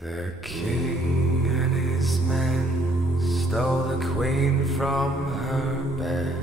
The king and his men stole the queen from her bed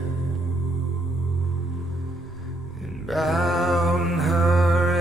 and bound her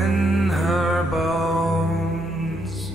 in her bones.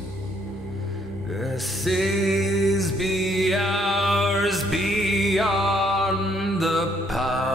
The seas be ours beyond the power.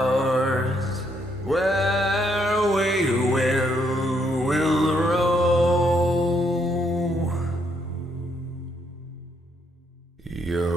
Yo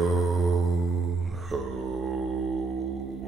ho,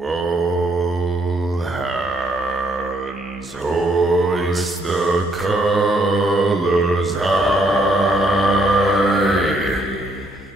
all hands hoist the colors high.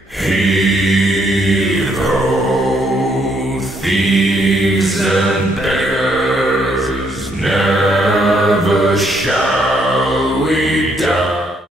Heave ho, thieves and beggars, never shout.